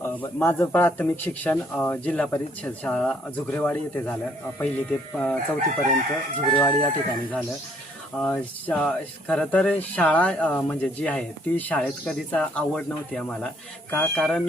माझं प्राथमिक शिक्षण जिल्हा परिषद शाळा झुगरेवाडी येथे झालं. पहिली ते चौथीपर्यंत झुगरेवाडी या ठिकाणी झालं. शा खरं तर शाळा म्हणजे जी आहे ती शाळेत कधीच आवड नव्हती आम्हाला. का कारण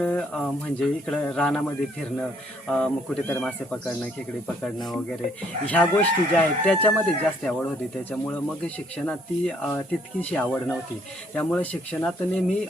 म्हणजे इकडं रानामध्ये फिरणं मग कुठेतरी मासे पकडणं खेकडी पकडणं वगैरे ह्या गोष्टी ज्या आहेत त्याच्यामध्ये जास्त आवड होती. त्याच्यामुळं मग शिक्षणात ती तितकीशी आवड नव्हती. त्यामुळे शिक्षणात नेहमी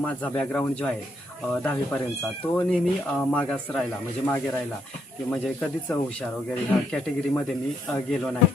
माझा बॅकग्राऊंड जो आहे दहावीपर्यंतचा. तो नेहमी मागास राहिला म्हणजे मागे राहिला की म्हणजे कधीच हुशार वगैरे ह्या कॅटेगरीमध्ये मी गेलो नाही.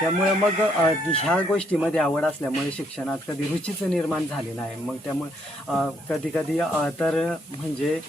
त्यामुळे मग ह्या गोष्टीमध्ये आवड असल्यामुळे शिक्षणात कधी रुचीच निर्माण झाली नाही. मग त्यामुळे कधी कधी तर म्हणजे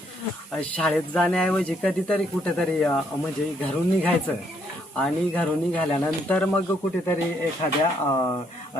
शाळेत जाण्याऐवजी कधीतरी कुठेतरी म्हणजे घरून निघायचं. आणि घरून निघाल्यानंतर मग कुठेतरी एखाद्या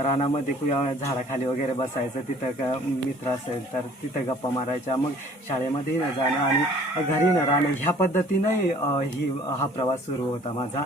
रानामध्ये किंवा झाडाखाली वगैरे बसायचं तिथं का मित्र असेल तर तिथं गप्पा मारायच्या मग शाळेमध्ये न जाणं आणि घरी न राहणं ह्या पद्धतीनंही ही हा प्रवास सुरू होता माझा.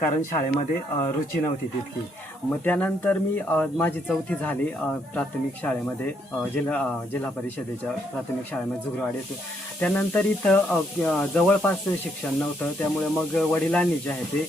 कारण शाळेमध्ये रुची नव्हती तितकी. मग त्यानंतर मी माझी चौथी झाली प्राथमिक शाळेमध्ये जिल्हा जिल्हा परिषदेच्या प्राथमिक शाळेमध्ये जुगरवाडी त्यानंतर इथं जवळपास शिक्षण नव्हतं. त्यामुळे मग वडिलांनी जे आहे ते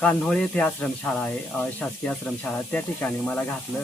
कान्होळे येथे आश्रमशाळा आहे शासकीय आश्रमशाळा त्या ठिकाणी मला घातलं.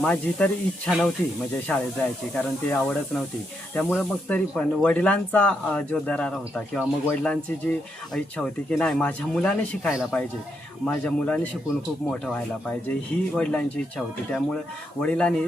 माझी तर इच्छा नव्हती म्हणजे शाळेत जायची कारण ती आवडच नव्हती. त्यामुळे मग तरी पण वडिलांचा जो दरारा होता किंवा मग वडिलांची जी इच्छा होती की नाही माझ्या मुलाने शिकायला पाहिजे. माझ्या मुलाने शिकून खूप मोठं व्हायला पाहिजे ही वडिलांची इच्छा होती. त्यामुळे वडिलांनी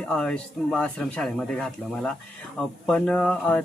आश्रमशाळेमध्ये घातलं मला. पण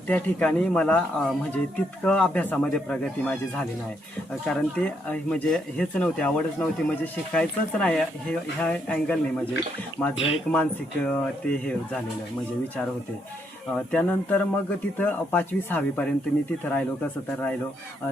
त्या ठिकाणी मला म्हणजे तितकं अभ्यासामध्ये प्रगती माझी झाली नाही. कारण ते म्हणजे हेच नव्हते आवडच नव्हती म्हणजे शिकायचंच नाही हे ह्या अँगलने म्हणजे माझं एक मानसिक ते हे झालेलं म्हणजे विचार होते. त्यानंतर मग तिथं पाचवी सहावीपर्यंत मी तिथं राहिलो कसं तर राहिलो.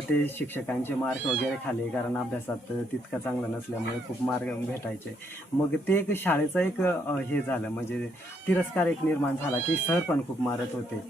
ते शिक्षकांचे मार्क वगैरे खाले कारण अभ्यासात तितकं चांगलं नसल्यामुळे खूप मार्क भेटायचे. मग ते एक शाळेचं एक हे झालं म्हणजे तिरस्कार एक निर्माण झाला की सर पण खूप मारत होते.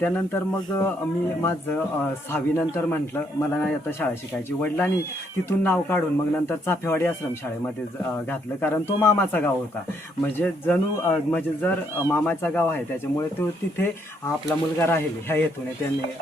त्यानंतर मग मी माझं सहावीनंतर म्हटलं मला नाही आता शाळा शिकायची. वडिलांनी तिथून नाव काढून मग नंतर चाफेवाडी आश्रम शाळेमध्ये घातलं कारण तो मामाचा गाव होता. म्हणजे जणू म्हणजे जर मामाचा गाव आहे त्याच्यामुळे तो तिथे तिथे आपला मुलगा राहील ह्या हेतूने त्यांनी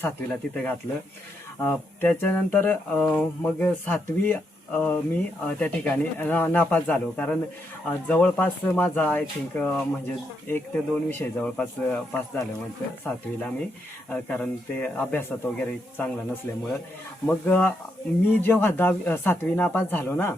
सातवीला तिथे घातलं. त्याच्यानंतर मग सातवी मी त्या ठिकाणी ना नापास झालो. कारण जवळपास माझा आय थिंक म्हणजे एक ते दोन विषय जवळपास पास झालं म्हणजे सातवीला मी. कारण ते अभ्यासात वगैरे चांगलं नसल्यामुळं. मग मी जेव्हा दहावी सातवी नापास झालो ना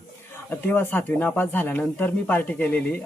तेव्हा सातवी नापास झाल्यानंतर मी पार्टी केलेली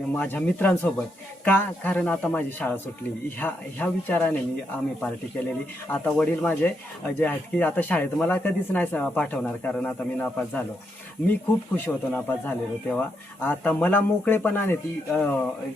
माझ्या मित्रांसोबत. का? कारण आता माझी शाळा सुटली. ह्या ह्या विचाराने मी आम्ही पार्टी केलेली. आता वडील माझे जे आहेत की आता शाळेत मला कधीच नाही पाठवणार कारण आता मी नापास झालो. मी खूप खुश होतो नापास झालेलो तेव्हा. आता मला मोकळेपणाने ती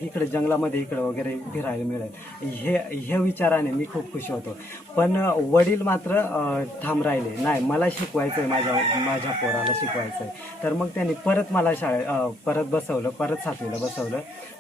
इकडे जंगलामध्ये इकडे वगैरे फिरायला मिळेल. हे ह्या विचाराने मी खूप खुश होतो. पण वडील मात्र थांब राहिले. नाही मला शिकवायचं आहे माझ्या माझ्या पोराला शिकवायचं आहे तर मग त्यांनी परत मला शाळे परत बसवलं परत सातवीला बसवलं.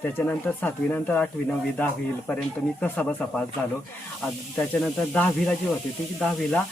त्याच्यानंतर सातवीनंतर आठवी नववी दहावीपर्यंत मी कसा बसा पास झालो त्याच्यानंतर दहावीला जी होती ती दहावीला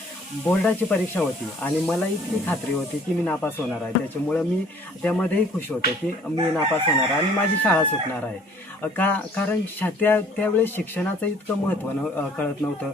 बोर्डाची परीक्षा होती आणि मला इतकी खात्री होती की मी नापास होणार आहे. त्याच्यामुळं मी त्यामध्येही खुश होतो की मी नापास होणार आहे आणि माझी शाळा सुटणार आहे. का कारण शा त्या त्यावेळेस शिक्षणाचं इतकं महत्त्व न कळत नव्हतं.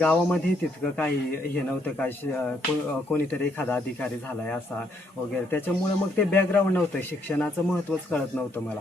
गावामध्ये तितकं काही हे नव्हतं का श- को कोणीतरी एखादा अधिकारी झाला आहे असा वगैरे. त्याच्यामुळं मग ते बॅकग्राऊंड नव्हतं. शिक्षणाचं महत्त्वच कळत नव्हतं मला.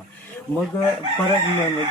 मग परत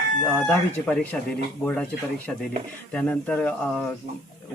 दहावीची परीक्षा दिली बोर्डाची परीक्षा दिली. त्यानंतर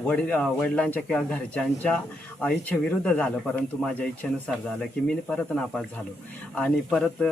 वडील वडिलांच्या किंवा घरच्यांच्या इच्छेविरुद्ध झालं. परंतु माझ्या इच्छेनुसार झालं की मी परत नापास झालो. आणि परत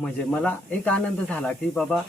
म्हणजे मला एक आनंद झाला की बाबा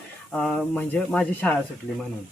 म्हणजे माझी शाळा सुटली म्हणून.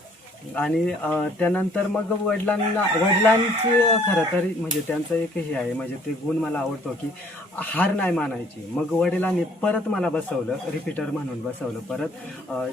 आणि त्यानंतर मग वडिलांना वडिलांची खरं तर म्हणजे त्यांचं एक हे आहे म्हणजे ते गुण मला आवडतो की हार नाही मानायची. मग वडिलांनी परत मला बसवलं रिपीटर म्हणून बसवलं परत.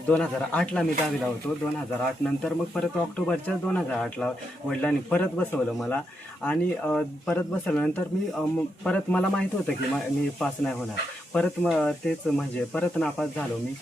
दोन हजार आठला मी दहावीला होतो. दोन हजार आठ नंतर मग परत ऑक्टोबरच्या दोन हजार आठला वडिलांनी परत बसवलं मला. आणि परत बसवल्यानंतर मी परत मला माहीत होतं की मा- मी पास नाही होणार. परत म तेच म्हणजे परत नापास झालो मी.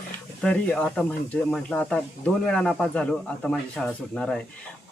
तरी आता म्हणजे म्हटलं आता दोन वेळा नापास झालो आता माझी शाळा सुटणार आहे.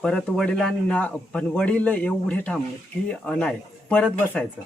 परत वडिलांना पण वडील एवढे ठाम की नाही परत बसायचं.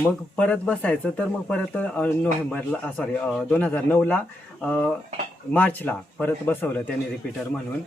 मग परत बसायचं तर मग परत नोव्हेंबरला सॉरी दोन हजार नऊला मार्चला परत बसवलं त्यांनी रिपीटर म्हणून.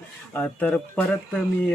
तर परत मी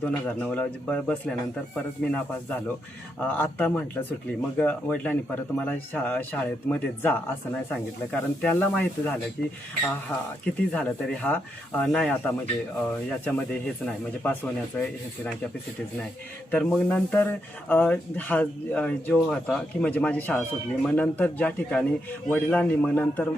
दोन हजार नऊला ब बसल्यानंतर परत मी नापास झालो. आत्ता म्हटलं सुटली. मग वडिलांनी परत मला शा शाळेतमध्ये जा असं नाही सांगितलं. कारण त्यांना माहीत झालं की हा किती झालं तरी हा नाही आता म्हणजे याच्यामध्ये हेच नाही. म्हणजे पास होण्याचं हेच नाही कॅपॅसिटीज नाही. तर मग नंतर हा जो होता की म्हणजे माझी शाळा सुटली. मग नंतर ज्या ठिकाणी वडिलांनी मग नंतर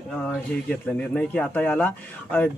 हे घेतलं निर्णय की आता याला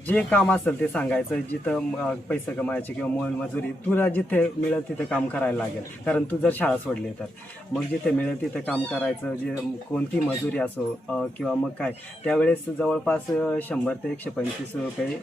जे काम असेल ते सांगायचं जिथं पैसे कमायचे किंवा मोलमजुरी तुला जिथे मिळेल तिथे काम करायला लागेल. कारण तू जर शाळा सोडली तर. मग जिथे मिळेल तिथे काम करायचं जे कोणती मजुरी असो किंवा मग काय त्यावेळेस जवळपास शंभर ते एकशे पंचवीस रुपये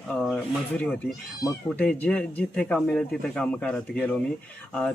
मजुरी होती. मग कुठे जे जिथे काम मिळेल तिथे काम करत गेलो मी.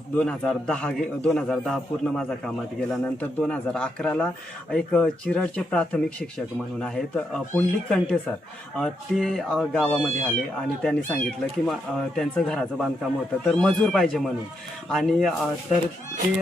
दोन हजार दहा गे दोन हजार दहा पूर्ण माझा कामात गेला. नंतर दोन हजार अकराला एक चिरडचे प्राथमिक शिक्षक म्हणून आहेत पुणे ओनली कंटे सर. ते गावामध्ये आले आणि त्यांनी सांगितलं की मा त्यांचं घराचं बांधकाम होतं तर मजूर पाहिजे म्हणून. आणि तर ते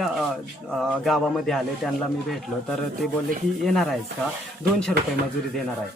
गावामध्ये आले त्यांना मी भेटलो तर ते बोलले की येणार आहेस का? दोनशे रुपये मजुरी देणार आहे.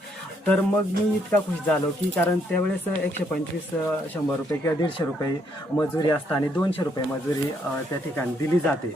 तर मग मी इतका खुश झालो की कारण त्यावेळेस एकशे पंचवीस शंभर रुपये किंवा दीडशे रुपये मजुरी असतं आणि दोनशे रुपये मजुरी त्या ठिकाणी दिली जाते.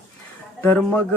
तर मग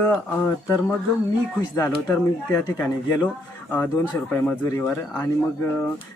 तर मग मी खुश झालो. तर मी त्या ठिकाणी गेलो दोनशे रुपये मजुरीवर. आणि मग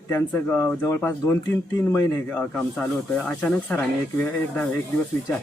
त्यांचं ग- जवळपास दोन तीन तीन महिने काम चालू होतं. अचानक सरांनी एक वेळ एकदा एक दिवस विचार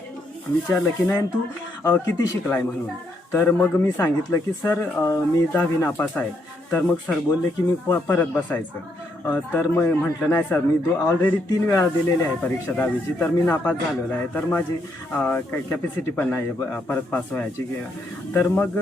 विचारलं की नाही तू किती शिकलाय? म्हणून. तर मग मी सांगितलं की सर मी दहावी नापास आहे. तर मग सर बोलले की मी प परत बसायचं. तर मग म्हटलं नाही सर मी दो ऑलरेडी तीन वेळा दिलेली आहे परीक्षा दहावीची तर मी नापास झालेलो आहे. तर माझी काही कॅपॅसिटी पण नाही आहे परत पास व्हायची. तर मग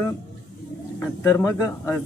तर मग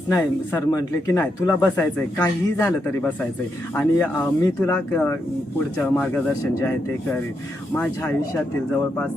नाही सर म्हटले की नाही तुला बसायचं आहे काहीही झालं तरी बसायचं आहे आणि मी तुला क- पुढचं मार्गदर्शन जे आहे ते करेन. माझ्या आयुष्यातील जवळपास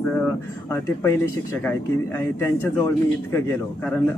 ते पहिले शिक्षक आहे की त्यांच्याजवळ मी इतकं गेलो. कारण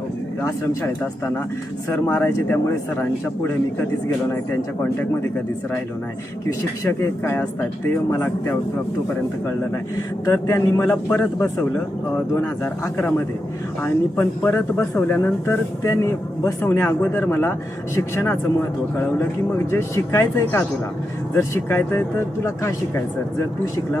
आश्रमशाळेत असताना सर मारायचे त्यामुळे सरांच्या पुढे मी कधीच गेलो नाही. त्यांच्या कॉन्टॅक्टमध्ये कधीच राहिलो नाही. की शिक्षक हे काय असतात ते मला त्या तोपर्यंत कळलं नाही. तर त्यांनी मला परत बसवलं दोन हजार अकरामध्ये आणि पण परत बसवल्यानंतर त्यांनी बसवण्या अगोदर मला शिक्षणाचं महत्त्व कळवलं की मग जे शिकायचं आहे का तुला? जर शिकायचं आहे तर तुला का शिकायचं जर तू शिकला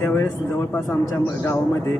त्यावेळेस जवळपास आमच्या म- गावामध्ये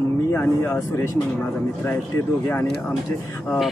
मी आणि सुरेश म्हणून माझा मित्र आहे ते दोघे आणि आमचे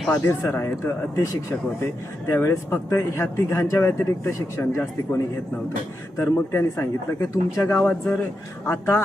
पादेर सर आहेत. ते शिक्षक होते. त्यावेळेस फक्त ह्या तिघांच्या व्यतिरिक्त शिक्षण जास्ती कोणी घेत नव्हतं. तर मग त्यांनी सांगितलं की तुमच्या गावात जर आता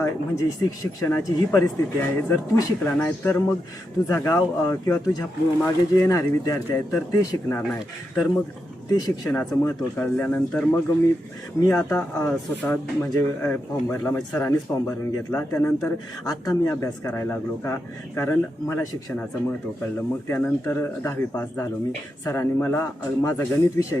म्हणजे शिक शिक्षणाची ही परिस्थिती आहे जर तू शिकला नाही तर मग तुझा गाव किंवा तुझी म्हणजे तुझ्या मागे जे येणारे विद्यार्थी आहेत तर ते शिकणार नाही. तर मग ते शिक्षणाचं महत्त्व कळल्यानंतर मग मी मी आता स्वतः म्हणजे फॉर्म भरला. म्हणजे सरांनीच फॉर्म भरून घेतला. त्यानंतर आत्ता मी अभ्यास करायला लागलो का? कारण मला शिक्षणाचं महत्त्व कळलं. मग त्यानंतर दहावी पास झालो मी. सरांनी मला माझा गणित विषय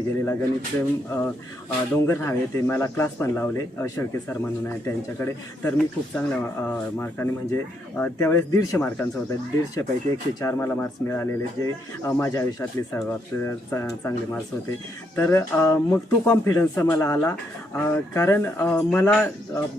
गेलेला. गणित डोंगर नावे ते मला क्लास पण लावले शेळके सर म्हणून आहे त्यांच्याकडे. तर मी खूप चांगल्या मार्काने म्हणजे त्यावेळेस दीडशे मार्कांचं होतं. दीडशेपैकी एकशे चार मला मार्क्स मिळालेले. जे माझ्या आयुष्यातले सर्वात चांगले मार्क्स होते. तर मग तो कॉन्फिडन्स मला आला. कारण मला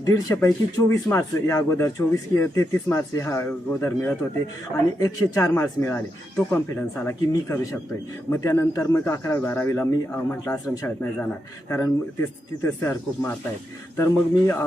दीडशेपैकी चोवीस मार्क्स या अगोदर चोवीस कि तेहतीस मार्क्स ह्या अगोदर मिळत होते आणि एकशे चार मार्क्स मिळाले. तो कॉन्फिडन्स आला की मी करू शकतो आहे मग त्यानंतर मग अकरावी बारावीला मी म्हटलं आश्रमशाळेत नाही जाणार. कारण ते तिथे सर खूप मारतायत. तर मग मी अ,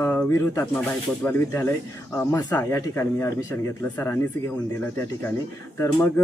भाई कोतवाल विद्यालय म्हसा या ठिकाणी मी ॲडमिशन घेतलं. सरांनीच घेऊन दिलं त्या ठिकाणी. तर मग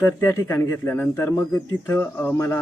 तर त्या ठिकाणी घेतल्यानंतर मग तिथं मला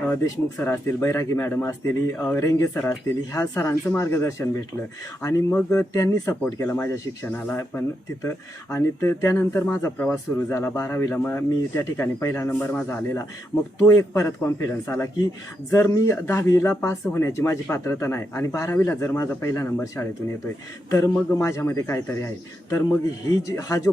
देशमुख सर असतील बैरागी मॅडम असतील रेंगे सर असतील ह्या सरांचं मार्गदर्शन भेटलं. आणि मग त्यांनी सपोर्ट केला माझ्या शिक्षणाला पण तिथं. आणि त- त्यानंतर माझा प्रवास सुरू झाला. बारावीला मग मी त्या ठिकाणी पहिला नंबर माझा आलेला. मग तो एक परत कॉन्फिडन्स आला की जर मी दहावीला पास होण्याची माझी पात्रता नाही आणि बारावीला जर माझा पहिला नंबर शाळेतून येतोय तर मग माझ्यामध्ये काहीतरी आहे. तर मग ही जी हा जो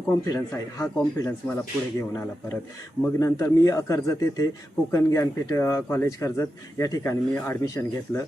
कॉन्फिडन्स आहे हा कॉन्फिडन्स मला पुढे घेऊन आला परत. मग नंतर मी कर्जत येथे कोकण ज्ञानपीठ कॉलेज कर्जत या ठिकाणी मी ॲडमिशन घेतलं.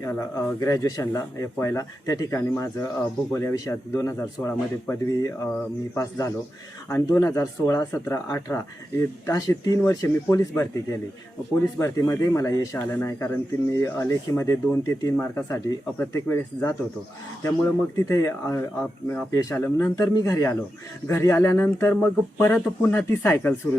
याला ग्रॅज्युएशनला एफ वायला त्या ठिकाणी माझं भूगोल या विषयात दोन हजार सोळामध्ये पदवी मी पास झालो. आणि दोन हजार सोळा सतरा अठरा अशी असे तीन वर्ष मी पोलीस भरती केली. पोलीस भरतीमध्ये मला यश आलं नाही कारण ती मी लेखीमध्ये दोन ते तीन मार्कासाठी प्रत्येक वेळेस जात होतो. त्यामुळं मग तिथे अप- अपयश आलं. नंतर मी घरी आलो. घरी आल्यानंतर मग परत पुन्हा ती सायकल सुरू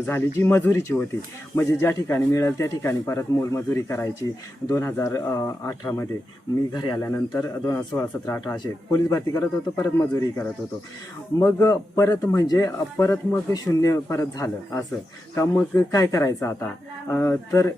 झाली जी मजुरीची होती. म्हणजे ज्या ठिकाणी मिळेल त्या ठिकाणी ठिकाणी परत मोलमजुरी करायची दोन हजार अठरामध्ये मी घरी आल्यानंतर दोन हजार सोळा सतरा अठरा असे पोलीस भरती करत होतो परत मजुरी करत होतो. मग परत म्हणजे परत मग शून्य परत झालं असं. का मग काय करायचं आता? तर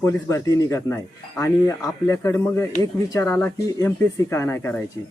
पोलीस भरती निघत नाही. आणि आपल्याकडे मग एक विचार आला की एम पी एस सी का नाही करायची?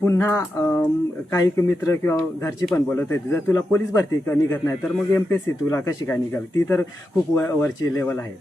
पुन्हा काही मित्र किंवा घरची पण बोलत होते जर तुला पोलीस भरती निघत नाही तर मग एम पी एस सी तुला कशी काय निघाल? ती तर खूप व वरची लेवल आहे.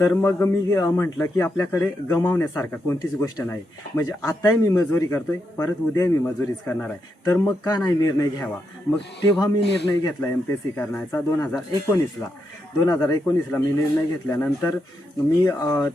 तर मग मी म्हटलं की आपल्याकडे गमावण्यासारखा कोणतीच गोष्ट नाही. म्हणजे आताही मी मजुरी करतोय परत उद्या मी मजुरीच करणार आहे. तर मग का नाही निर्णय घ्यावा? मग तेव्हा मी निर्णय घेतला एम पी एस सी करण्याचा दोन हजार एकोणीसला. दोन हजार एकोणीसला मी निर्णय घेतल्यानंतर मी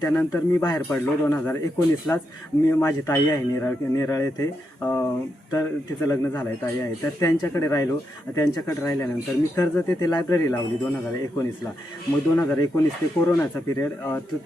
त्यानंतर मी बाहेर पडलो दोन हजार एकोणीसलाच. मी माझी ताई आहे निराळ निराळ येथे. तर तिचं लग्न झालं आहे ताई आहे. तर त्यांच्याकडे राहिलो. त्यांच्याकडे राहिल्यानंतर मी कर्ज तेथे लायब्ररी लावली दोन हजार एकोणीसला. मग दोन हजार एकोणीस ते कोरोनाचा पिरियड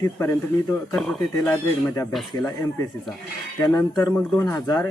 तिथपर्यंत मी तो कर्जत येथे लायब्ररीमध्ये अभ्यास केला एम पी एस सीचा त्यानंतर मग दोन हजार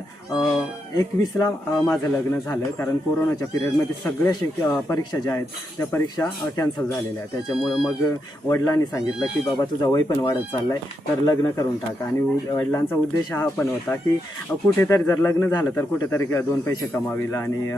एकवीसला माझं लग्न झालं कारण कोरोनाच्या पिरियडमध्ये सगळ्या शिक परीक्षा ज्या आहेत त्या परीक्षा कॅन्सल झालेल्या. त्याच्यामुळं मग वडिलांनी सांगितलं की बाबा तुझा वय पण वाढत चाललाय तर लग्न करून टाका. आणि उ- वडिलांचा उद्देश हा पण होता की कुठेतरी जर लग्न झालं तर कुठेतरी दोन पैसे कमावील आणि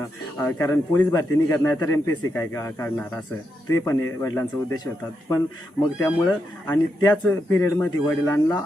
कारण पोलीस भरती निघत नाही तर एम पी एस सी काय का- काढणार असं. ते पण वडिलांचा उद्देश होता. पण मग त्यामुळं आणि त्याच पिरियडमध्ये वडिलांना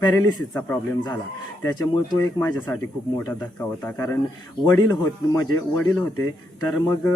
पॅरेलिसिसचा प्रॉब्लेम झाला. त्याच्यामुळे तो एक माझ्यासाठी खूप मोठा धक्का होता. कारण वडील होत म्हणजे वडील होते तर मग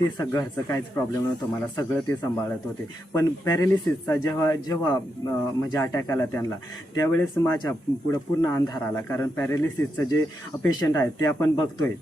ते सग घरचं काहीच प्रॉब्लेम नव्हतं. मला सगळं ते सांभाळत होते. पण पॅरेलिसिसचा जेव्हा जेव्हा म्हणजे अटॅक आला त्यांना त्यावेळेस माझ्या पुढं पूर्ण अंधार आला. कारण पॅरेलिसिसचं जे पेशंट आहेत ते आपण बघतोय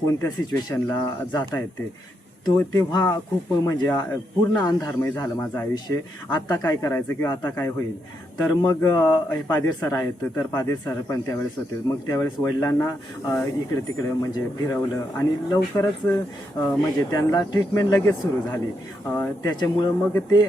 कोणत्या सिच्युएशनला जात आहेत ते. तो तेव्हा खूप म्हणजे पूर्ण अंधारमय झालं माझं आयुष्य. आता काय करायचं किंवा आता काय होईल? तर मग हे पादेर सर आहेत तर पादेर सर पण त्यावेळेस होते. मग त्यावेळेस वडिलांना इकडे तिकडे म्हणजे फिरवलं आणि लवकरच म्हणजे त्यांना ट्रीटमेंट लगेच सुरू झाली. त्याच्यामुळं मग ते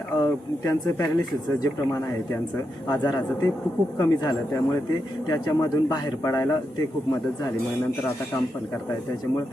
त्यांचं पॅरालिसिसचं जे प्रमाण आहे त्यांचं आजाराचं ते खूप कमी झालं. त्यामुळे ते त्याच्यामधून बाहेर पडायला ते खूप मदत झाली. मग नंतर आता काम पण करतायत. त्याच्यामुळं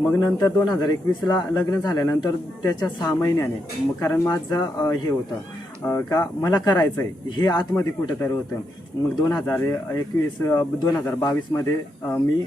मग नंतर दोन हजार एकवीसला लग्न झाल्यानंतर त्याच्या सहा महिन्याने मग कारण माझं हे होतं. का मला करायचं आहे हे आतमध्ये कुठंतरी होतं. मग दोन हजार एकवीस दोन हजार बावीसमध्ये मी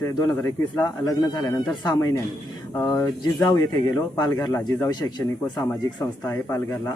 ते दोन हजार एकवीसला लग्न झाल्यानंतर सहा महिन्याने जिजाऊ येथे गेलो पालघरला. जिजाऊ शैक्षणिक व सामाजिक संस्था आहे पालघरला.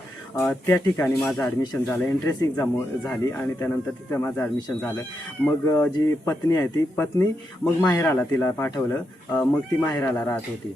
त्या ठिकाणी माझं ॲडमिशन झालं. एंट्रेन्स एक्झाम झाली आणि त्यानंतर तिथं माझं ॲडमिशन झालं. मग जी पत्नी आहे ती पत्नी मग माहेराला तिला पाठवलं. मग ती माहेराला राहत होती.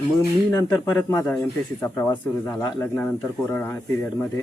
मग मी नंतर परत माझा एम पी एस सीचा प्रवास सुरू झाला. लग्नानंतर कोरोना पिरियडमध्ये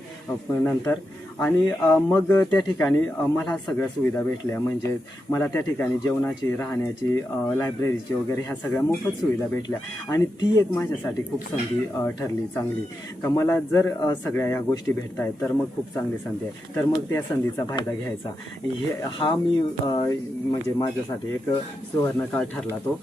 नंतर आणि मग त्या ठिकाणी मला सगळ्या सुविधा भेटल्या. म्हणजे मला त्या ठिकाणी जेवणाची राहण्याची लायब्ररीची वगैरे ह्या सगळ्या मोफत सुविधा भेटल्या. आणि ती एक माझ्यासाठी खूप संधी ठरली चांगली. का मला जर सगळ्या ह्या गोष्टी भेटत आहेत तर मग खूप चांगली संधी आहे. तर मग त्या संधीचा फायदा घ्यायचा. हे हा मी म्हणजे माझ्यासाठी एक सुवर्ण काळ ठरला तो.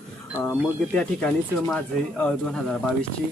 मग त्या ठिकाणीच माझे दोन हजार बावीसची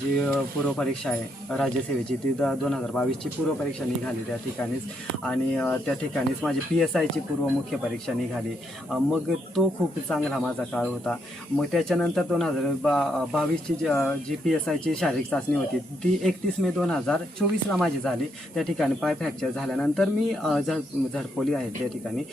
जी पूर्वपरीक्षा आहे राज्यसेवेची ती द दोन हजार बावीसची पूर्वपरीक्षा निघाली त्या ठिकाणीच. आणि त्या ठिकाणीच माझी पी एस आयची पूर्व मुख्य परीक्षा निघाली. मग तो खूप चांगला माझा काळ होता. मग त्याच्यानंतर दोन हजार बा बावीसची जी जी पी एस आयची शारीरिक चाचणी होती ती एकतीस मे दोन हजार चोवीसला माझी झाली. त्या ठिकाणी पाय फ्रॅक्चर झाल्यानंतर मी झड झडपोली आहे त्या ठिकाणी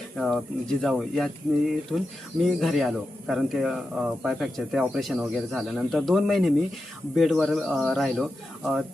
जिजाऊ या इथून मी घरी आलो. कारण ते पाय फ्रॅक्चर ते ऑपरेशन वगैरे झाल्यानंतर दोन महिने मी बेडवर राहिलो.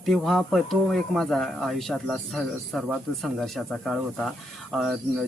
तेव्हा प तो एक माझा आयुष्यातला स संघर्षाचा काळ होता.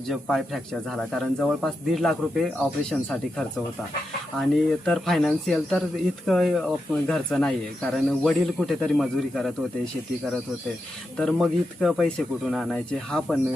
जे पाय फ्रॅक्चर झाला. कारण जवळपास दीड लाख रुपये ऑपरेशनसाठी खर्च होता. आणि तर फायनान्शियल तर इतकं घरचं नाही आहे कारण वडील कुठेतरी मजुरी करत होते शेती करत होते. तर मग इतकं पैसे कुठून आणायचे? हा पण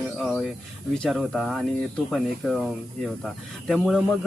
विचार होता. आणि तो पण एक हे होता. त्यामुळं मग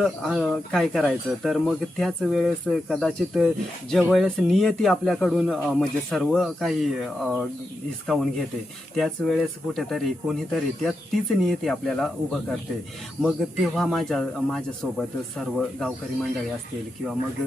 काय करायचं? तर मग त्याच वेळेस कदाचित ज्या वेळेस नियती आपल्याकडून म्हणजे सर्व काही हिसकावून घेते त्याच वेळेस कुठे तरी कोणीतरी त्या तीच नियती आपल्याला उभं करते. मग तेव्हा माझ्या माझ्यासोबत सर्व गावकरी मंडळी असतील किंवा मग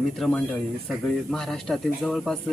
मित्रमंडळी सगळी महाराष्ट्रातील जवळपास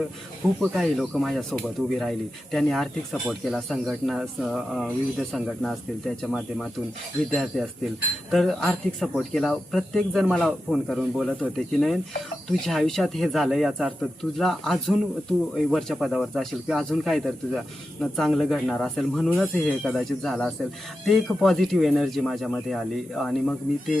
खूप काही लोक माझ्यासोबत उभी राहिली. त्यांनी आर्थिक सपोर्ट केला संघटना स- विविध संघटना असतील त्याच्या माध्यमातून विद्यार्थी असतील. तर आर्थिक सपोर्ट केला. प्रत्येकजण मला फोन करून बोलत होते की नाही तुझ्या आयुष्यात हे झालं याचा अर्थ तुला अजून तू वरच्या पदावर जाशील किंवा अजून काय तर तुझं चांगलं घडणार असेल म्हणून म्हणूनच हे कदाचित झालं असेल. ते एक पॉझिटिव्ह एनर्जी माझ्यामध्ये आली आणि मग मी ते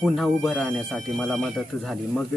पुन्हा उभं राहण्यासाठी मला मदत झाली. मग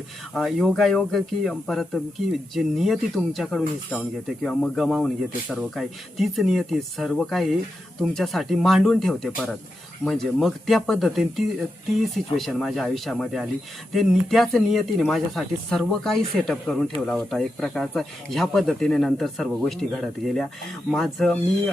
योगायोग की परत की जे नियती तुमच्याकडून हिसकावून घेते किंवा मग गमावून घेते सर्व काही तीच नियती सर्व काही तुमच्यासाठी मांडून ठेवते परत. म्हणजे मग त्या पद्धतीने ती ती सिच्युएशन माझ्या आयुष्यामध्ये आली. ते नि त्याच नियतीने माझ्यासाठी सर्व काही सेटअप करून ठेवला होता. एक प्रकारचा ह्या पद्धतीने नंतर सर्व गोष्टी घडत गेल्या. माझं मी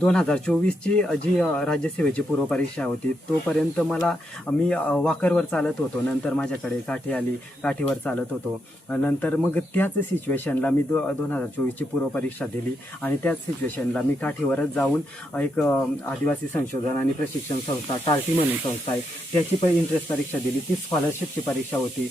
दोन हजार चोवीसची जी राज्यसेवेची राज्यसेवेची पूर्वपरीक्षा होती तोपर्यंत मला मी वाकरवर चालत होतो. नंतर माझ्याकडे काठी आली काठीवर चालत होतो. नंतर मग त्याच सिच्युएशनला मी दो दोन हजार चोवीसची पूर्वपरीक्षा दिली आणि त्याच सिच्युएशनला मी काठीवरच जाऊन एक आदिवासी संशोधन आणि प्रशिक्षण संस्था टार्टी म्हणून संस्था आहे त्याची पण इंटरेस्ट परीक्षा दिली. ती स्कॉलरशिपची परीक्षा होती.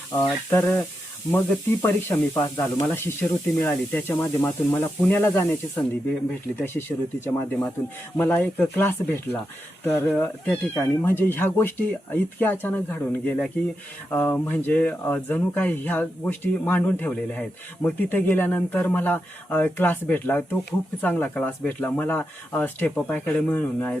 तर मग ती परीक्षा मी पास झालो. मला शिष्यवृत्ती मिळाली. त्याच्या माध्यमातून मला पुण्याला जाण्याची संधी भे भेटली. त्या शिष्यवृत्तीच्या माध्यमातून मला एक क्लास भेटला. तर त्या ठिकाणी म्हणजे ह्या गोष्टी इतक्या अचानक घडून गेल्या की म्हणजे जणू काही ह्या गोष्टी मांडून ठेवलेल्या आहेत. मग तिथे गेल्यानंतर मला क्लास भेटला. तो खूप चांगला क्लास भेटला. मला स्टेपअप अकॅडमी म्हणून आहे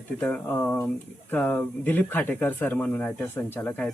तिथं क- दिलीप खाटेकर सर म्हणून आहे त्या संचालक आहेत.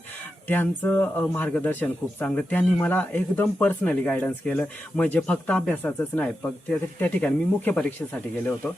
त्यांचं मार्गदर्शन खूप चांगलं. त्यांनी मला एकदम पर्सनली गायडन्स केलं. म्हणजे फक्त अभ्यासाचंच नाही फक्त त्या- ठिकाणी मी मुख्य परीक्षेसाठी गेलो होतो.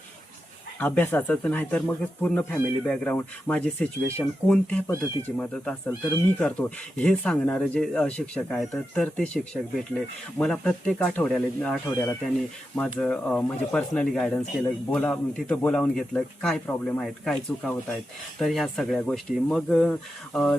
अभ्यासाचंच नाही तर मग पूर्ण फॅमिली बॅकग्राऊंड माझी सिच्युएशन कोणत्या पद्धतीची मदत असेल तर मी करतो. हे सांगणारे जे शिक्षक आहेत तर ते शिक्षक भेटले. मला प्रत्येक आठवड्याला आठवड्याला त्यांनी माझं म्हणजे पर्सनली गायडन्स केलं बोला तिथं बोलावून घेतलं काय प्रॉब्लेम आहेत काय चुका होत आहेत तर ह्या सगळ्या गोष्टी. मग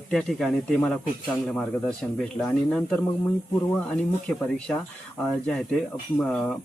त्या ठिकाणी ते मला खूप चांगलं मार्गदर्शन भेटलं. आणि नंतर मग मी पूर्व आणि मुख्य परीक्षा जे आहे ते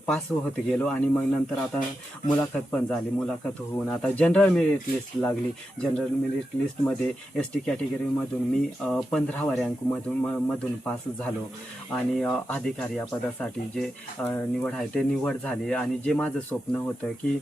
पास होत गेलो. आणि मग नंतर आता मुलाखत पण झाली. मुलाखत होऊन. आता जनरल मेरिट लिस्ट लागली. जनरल मेरिट लिस्टमध्ये एस टी कॅटेगरीमधून मी पंधरावा रँकमधून म- मधून पास झालो. आणि अधिकारी या पदासाठी जे निवड आहे ते निवड झाली. आणि जे माझं स्वप्न होतं की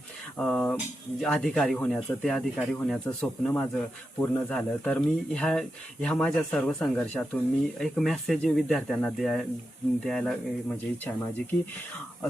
अधिकारी होण्याचं ते अधिकारी होण्याचं स्वप्न माझं पूर्ण झालं. तर मी ह्या ह्या माझ्या सर्व संघर्षातून मी एक मेसेज विद्यार्थ्यांना द्याय द्यायला म्हणजे इच्छा आहे माझी की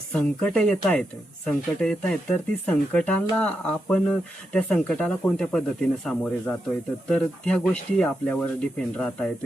संकट येत आहेत संकट येत आहेत तर ती संकटांना आपण त्या संकटाला कोणत्या पद्धतीने सामोरे जातोय? तर- तर त्या गोष्टी आपल्यावर डिपेंड राहत आहेत.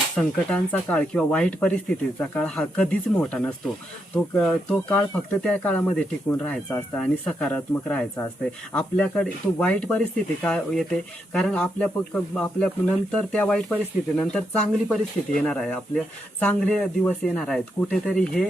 संकटांचा काळ किंवा वाईट परिस्थितीचा काळ हा कधीच मोठा नसतो. तो क- तो काळ फक्त त्या काळामध्ये टिकून राहायचा असतं आणि सकारात्मक राहायचं असतं. आपल्याकडे तो वाईट परिस्थिती का येते? कारण आपल्या आपल्या नंतर त्या वाईट परिस्थितीनंतर चांगली परिस्थिती येणार आहे. आपल्या चांगले दिवस येणार आहेत. कुठेतरी हे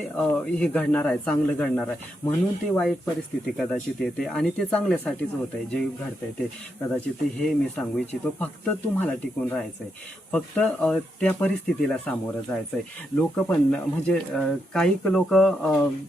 हे घडणार आहे. चांगलं घडणार आहे. म्हणून ती वाईट परिस्थिती कदाचित येते आणि ते चांगल्यासाठीच होत आहे जे घडतंय ते. कदाचित हे मी सांगू इच्छितो. फक्त तुम्हाला टिकून राहायचं आहे फक्त त्या परिस्थितीला सामोरं जायचं आहे लोक पण म्हणजे काही लोक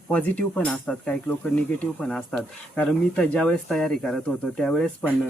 पॉझिटिव्ह पण असतात काही लोक निगेटिव्ह पण असतात. कारण मी तर ज्यावेळेस तयारी करत होतो त्यावेळेस पण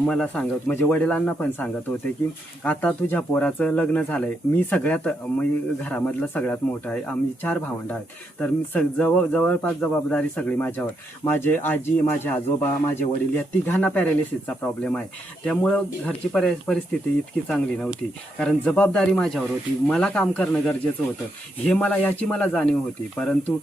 मला सांगत म्हणजे वडिलांना पण सांगत होते की आता तुझ्या पोराचं लग्न झालंय. मी सगळ्यात मी घरामधलं सगळ्यात मोठा आहे. आम्ही चार भावंड आहेत. तर मी सग जवळ जवळपास जबाबदारी सगळी माझ्यावर. माझे आजी माझे आजोबा माझे वडील या तिघांना पॅरालिसिसचा प्रॉब्लेम आहे. त्यामुळं घरची परि परिस्थिती इतकी चांगली नव्हती. कारण जबाबदारी माझ्यावर होती. मला काम करणं गरजेचं होतं. हे मला याची मला जाणीव होती. परंतु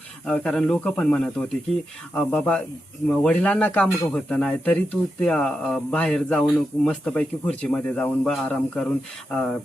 कारण लोक पण म्हणत होते की बाबा वडिलांना काम होतं नाही तरी तू त्या बाहेर जाऊन मस्तपैकी खुर्चीमध्ये जाऊन ब आराम करून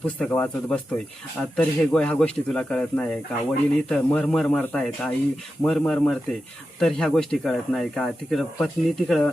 पुस्तकं वाचत बसतोय. तर हे गो ह्या गोष्टी तुला कळत नाही आहे का? वडील इथं मरमर मरतायत आई मरमर मरते. तर ह्या गोष्टी कळत नाही का? तिकडं पत्नी तिकडं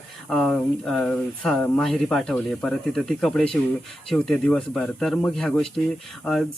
माहेरी पाठवले. परत तिथं ती कपडे शिव शिवते दिवसभर. तर मग ह्या गोष्टी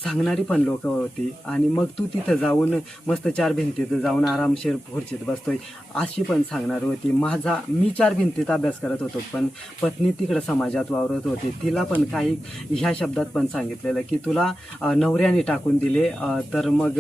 सांगणारी पण लोक होती. आणि मग तू तिथं जाऊन मस्त चार भिंतीत जाऊन आरामशीर खुर्चीत बसतोय अशी पण सांगणार होती. माझा मी चार भिंतीत अभ्यास करत होतो पण पत्नी तिकडं समाजात वावरत होती. तिला पण काही ह्या शब्दात पण सांगितलेलं की तुला नवऱ्याने टाकून दिले तर मग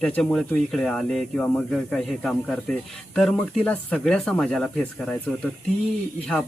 त्याच्यामुळे तू इकडे आले किंवा मग काय हे काम करते. तर मग तिला सगळ्या समाजाला फेस करायचं होतं. ती ती ह्या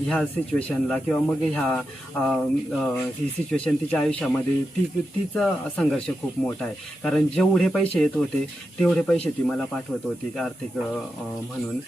ह्या सिच्युएशनला किंवा मग ह्या ही सिच्युएशन तिच्या आयुष्यामध्ये ती तिचा संघर्ष खूप मोठा आहे. कारण जेवढे पैसे येत होते तेवढे पैसे ती मला पाठवत होती आर्थिक म्हणून.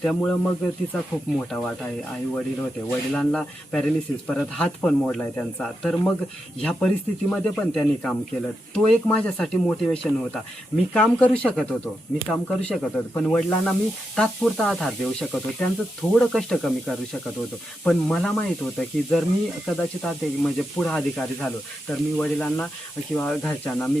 त्यामुळं मग तिचा खूप मोठा वाटा आहे. आई वडील होते. वडिलांना पॅरालिसिस परत हात पण मोडला आहे त्यांचा. तर मग ह्या परिस्थितीमध्ये पण त्यांनी काम केलं. तो एक माझ्यासाठी मोटिवेशन होता. मी काम करू शकत होतो. मी काम करू शकत होतो. पण वडिलांना मी तात्पुरता आधार देऊ शकत होतो. त्यांचं थोडं कष्ट कमी करू शकत होतो. पण मला माहीत होतं की जर मी कदाचित आधी म्हणजे पुढं अधिकारी झालो तर मी वडिलांना किंवा घरच्यांना मी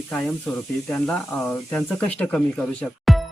कायमस्वरूपी त्यांना त्यांचं कष्ट कमी करू शकतो.